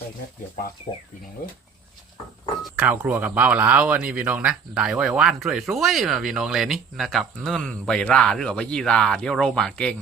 ส่เม็ดเดี๋ยวปลากปอกพี่น้องเอ้ยข้าวครัวกับเบ้าแล้วอันนี้พี่น้องนะได้ไว้ว่านสวยๆมาพี่น้องเลยนี่นะครับนึ่นใบราหรือว่าใบยี่ราเดี๋ยวเราหมาเก่ง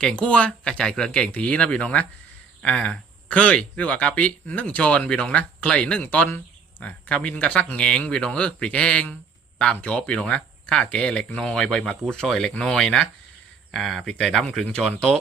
เก่งคั่วกระจายเครื่องเก่งถีนะพี่น้องนะอ่าเคยหรือว่ากะปินึ่งชนพี่น้องนะเคยนึ่งต้นอ่าขมิ้นกระซักแงงพี่น้องเออปริกแห้งตามชอบพี่น้องนะข้าแก่เล็กน้อยใบมะกรูดซอยเล็กน้อยนะอ่าพริกไทยดำครึ่งชนโต๊ะ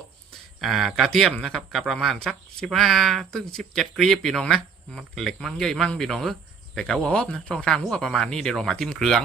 อ่ากระเทียมนะครับกับประมาณสักสิบห้าถึงสิบเจ็ดกรีบพี่น้องนะมันเหล็กมั่งเย่ยมั่งพี่น้องเออแต่กะหัวหอบนะช่องทางหัวประมาณนี้เดี๋ยวเรามาทิมเครื่อง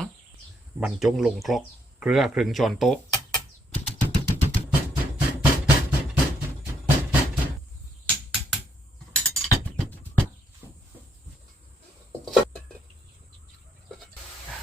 บรรจงลงครกเกลือครึ่งช้อนโต๊ะ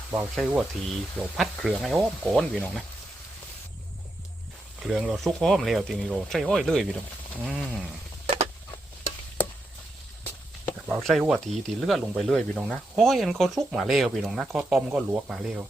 เบาใช้หัวทีเราพัดเครื่องให้อ้อมก่อนพี่น้องนะ เรื่องเราซุกอ้อมแล้วทีนี้เราใช้อ้อยเลยพี่น้องอืมเบาใช้หัวทีทีเลือดลงไปเลยพี่น้องนะห้อยอันเขาซุกมาแล้วพี่น้องนะเขาต้มก็ลวกมาแล้ว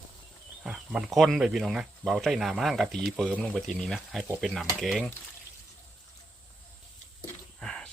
มันข้นไปพี่น้องนะเบาใช้น้ำห้างกะทิเปิมลงไปทีนี้นะให้พอเป็นน้ำแกง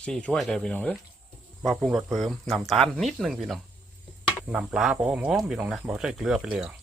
ซี่ช่วยเลยพี่น้องเอ้ยเบาปรุงรสเพิ่มน้ำตาลนิดนึงพี่น้องนำปลาพอหอมพี่น้องนะบอกใส่เกลือไปเลยเหรอ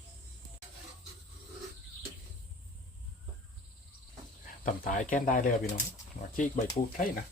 ตำตายแก้นได้เลยพี่น้องว่าชีกใบพูใช่นะ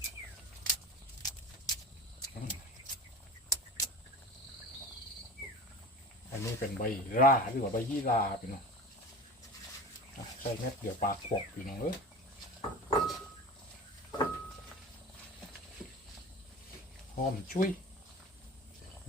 อันนี้เป็นใบร่าหรือว่าใบยี่ราพี่น้องใส่เม็ดเดี๋ยวปากปอกพี่น้องเอ้ยหอมช่วย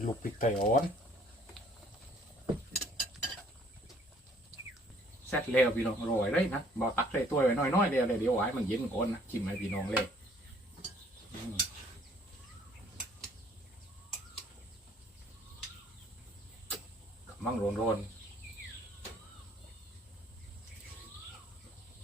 ลูกพริกไทยอ่อน เสร็จแล้วพี่น้องโรยเลยนะบอตักใส่ถ้วไว้น้อยๆเดียวเลยเดี๋ยวไว้มันเย็นก่อนนะชิมให้พี่น้องเลยมั่งรนโรนๆ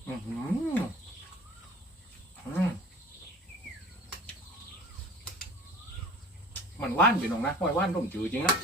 อื้อหืออืมมันว่านพี่น้องนะห้อยว่านร่มจืดจริงนะ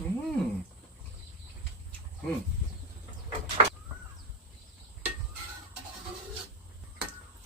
อืม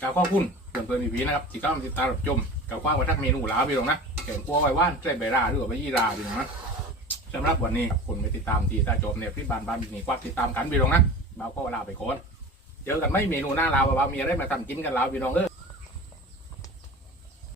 กาวข้าวพุ่นเพื่อนเพื่อนมีพีนะครับที่ก้าวติดตามรับชมกาวข้าววัฒกเมนูหลาพี่น้องนะแกงคั่วไว้ว่านใส่ใบราหรือว่าใบยี่ราพี่น้องนะสำหรับวันนี้คุณไปติดตามที่ใต้จบเนี่ยพี่บานบานนี่กว่าติดตามกันพี่น้องนะบ่าวก็ลาไปโคนเจอกันไม่เมนูหน้าลาวบ่าวมีอะไรมาทำกินกันลาวพี่น้องเออ